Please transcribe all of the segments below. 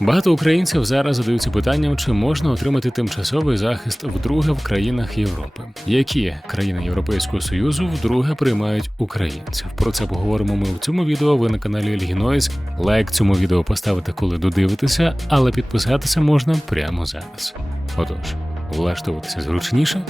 Багато українців зараз задаються питанням, чи можна отримати тимчасовий захист вдруге в країнах Європи. Які країни Європейського Союзу вдруге приймають українців? Про це поговоримо ми в цьому відео. Ви на каналі Ельгінойз. Лайк цьому відео поставити, коли додивитеся, але підписатися можна прямо зараз. Отож, влаштовуватися зручніше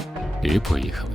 і поїхали.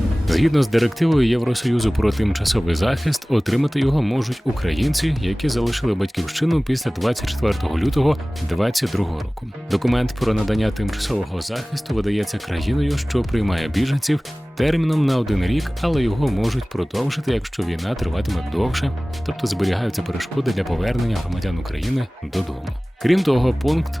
Згідно з директивою Євросоюзу про тимчасовий захист, отримати його можуть українці, які залишили батьківщину після 24 лютого 2022 року. Документ про надання тимчасового захисту видається країною, що приймає біженців терміном на один рік, але його можуть продовжити, якщо війна триватиме довше, тобто зберігаються перешкоди для повернення громадян України додому. Крім того, пункт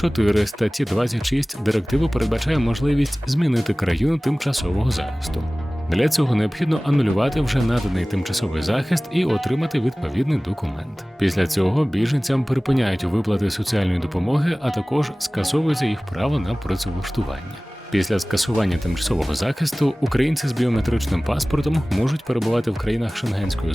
4 статті 26 директиви передбачає можливість змінити країну тимчасового захисту. Для цього необхідно анулювати вже наданий тимчасовий захист і отримати відповідний документ. Після цього біженцям припиняють виплати соціальної допомоги, а також скасовується їх право на працевлаштування. Після скасування тимчасового захисту українці з біометричним паспортом можуть перебувати в країнах шенгенської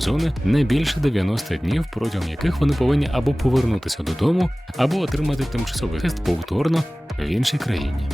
зони не більше 90 днів, протягом яких вони повинні або повернутися додому, або отримати тимчасовий захист повторно в іншій країні.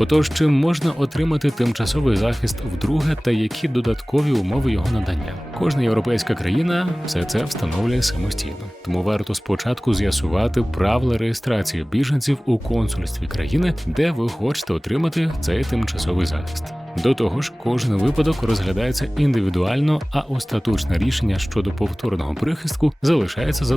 Отож, чи можна отримати тимчасовий захист вдруге та які додаткові умови його надання? Кожна європейська країна все це встановлює самостійно, тому варто спочатку з'ясувати правила реєстрації біженців у консульстві країни, де ви хочете отримати цей тимчасовий захист. До того ж, кожен випадок розглядається індивідуально, а остаточне рішення щодо повторного прихистку залишається за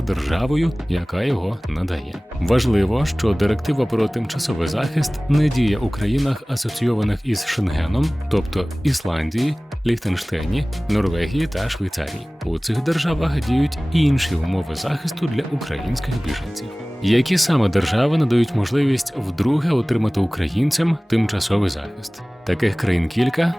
державою, яка його надає. Важливо, що директива про тимчасовий захист не діє у країнах, асоційованих із Шенгеном, тобто Ісландії, Ліхтенштейні, Норвегії та Швейцарії. У цих державах діють інші умови захисту для українських біженців. Які саме держави надають можливість вдруге отримати українцям тимчасовий захист? Таких країн кілька.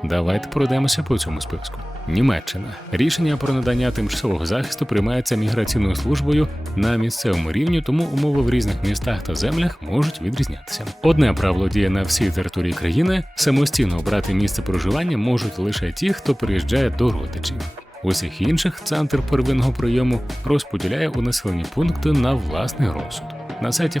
Давайте пройдемося по цьому списку. Німеччина рішення про надання тимчасового захисту приймається міграційною службою на місцевому рівні, тому умови в різних містах та землях можуть відрізнятися. Одне правило діє на всій території країни: самостійно обрати місце проживання можуть лише ті, хто приїжджає до родичів. Усіх інших центр первинного прийому розподіляє у населені пункти на власний розсуд. На сайті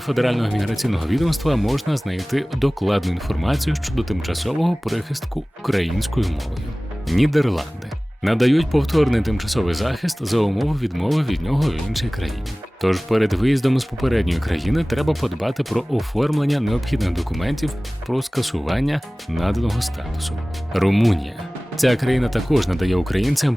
Федерального міграційного відомства можна знайти докладну інформацію щодо тимчасового прихистку українською мовою. Нідерланди надають повторний тимчасовий захист за умови відмови від нього в іншій країні. Тож перед виїздом з попередньої країни треба подбати про оформлення необхідних документів про скасування наданого статусу. Румунія ця країна також надає українцям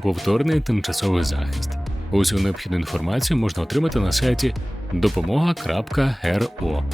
повторний тимчасовий захист. Усю необхідну інформацію можна отримати на сайті допомога.ро,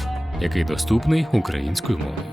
який доступний українською мовою.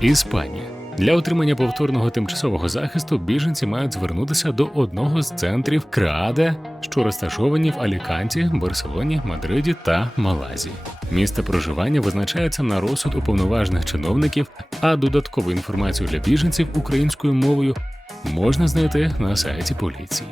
Іспанія для отримання повторного тимчасового захисту біженці мають звернутися до одного з центрів КРАДЕ, що розташовані в Аліканті, Барселоні, Мадриді та Малазі. Місце проживання визначається на розсуд уповноважених чиновників, а додаткову інформацію для біженців українською мовою можна знайти на сайті поліції.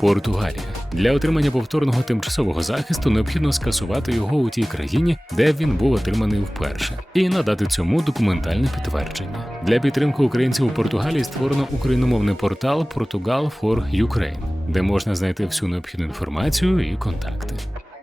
Португалія для отримання повторного тимчасового захисту необхідно скасувати його у тій країні, де він був отриманий вперше, і надати цьому документальне підтвердження. Для підтримки українців у Португалії створено україномовний портал Portugal for Ukraine, де можна знайти всю необхідну інформацію і контакти.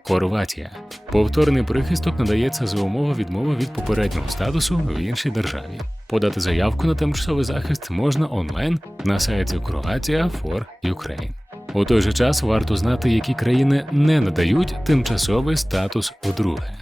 Хорватія повторний прихисток надається за умови відмови від попереднього статусу в іншій державі. Подати заявку на тимчасовий захист можна онлайн на сайті Croatia for Ukraine. У той же час варто знати, які країни не надають тимчасовий статус вдруге.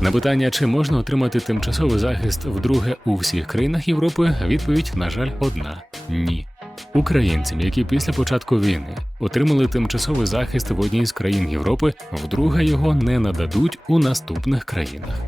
На питання, чи можна отримати тимчасовий захист вдруге у всіх країнах Європи, відповідь, на жаль, одна ні. Українцям, які після початку війни отримали тимчасовий захист в одній з країн Європи, вдруге його не нададуть у наступних країнах: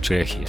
Чехія,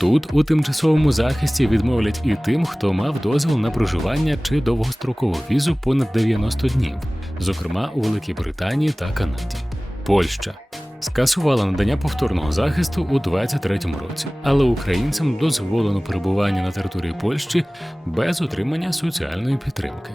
Тут у тимчасовому захисті відмовлять і тим, хто мав дозвіл на проживання чи довгострокову візу понад 90 днів, зокрема у Великій Британії та Канаді. Польща скасувала надання повторного захисту у 2023 році, але українцям дозволено перебування на території Польщі без отримання соціальної підтримки.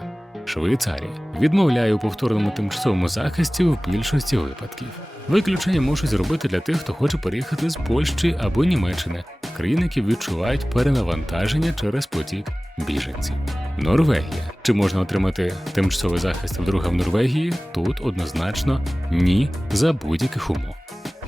Швейцарія відмовляє у повторному тимчасовому захисті в більшості випадків. Виключення можуть зробити для тих, хто хоче переїхати з Польщі або Німеччини, країн, які відчувають перенавантаження через потік біженців. Норвегія. Чи можна отримати тимчасовий захист вдруге в Норвегії? Тут однозначно ні за будь-яких умов.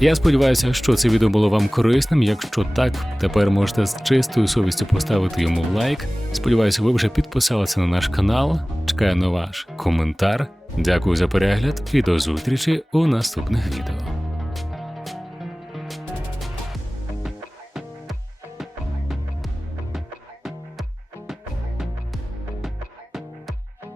Я сподіваюся, що це відео було вам корисним. Якщо так, тепер можете з чистою совістю поставити йому лайк. Сподіваюся, ви вже підписалися на наш канал. Чекаю на ваш коментар. Дякую за перегляд і до зустрічі у наступних відео.